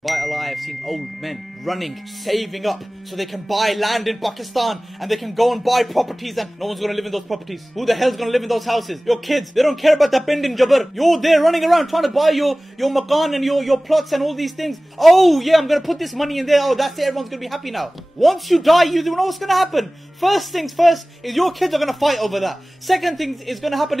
Quite lie, I've seen old men running, saving up so they can buy land in Pakistan and they can go and buy properties and no one's gonna live in those properties. Who the hell's gonna live in those houses? Your kids, they don't care about the pind in Jabbar. You're there running around trying to buy your, your makan and your, your plots and all these things. Oh yeah, I'm gonna put this money in there. Oh, that's it, everyone's gonna be happy now. Once you die, you don't know what's gonna happen. First things first is your kids are gonna fight over that. Second thing is gonna happen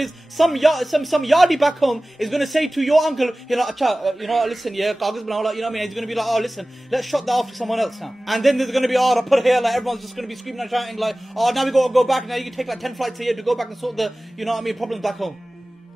is some ya- some some yardie back home is gonna say to your uncle, you know, uh, you know, listen, yeah, you know what I mean? He's gonna be like, oh, listen, let's shut that off to someone else now. And then there's gonna be, oh, put here, like everyone's just gonna be screaming and shouting, like, oh, now we gotta go back. Now you can take like ten flights a year to go back and sort the, you know what I mean, problems back home.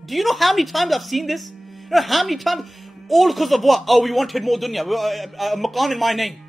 Do you know how many times I've seen this? You know how many times? All because of what? Oh, we wanted more dunya. Uh, uh, makan in my name.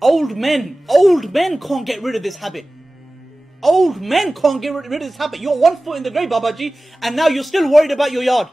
Old men, old men can't get rid of this habit. Old men can't get rid of this habit. You're one foot in the grave, Babaji, and now you're still worried about your yard.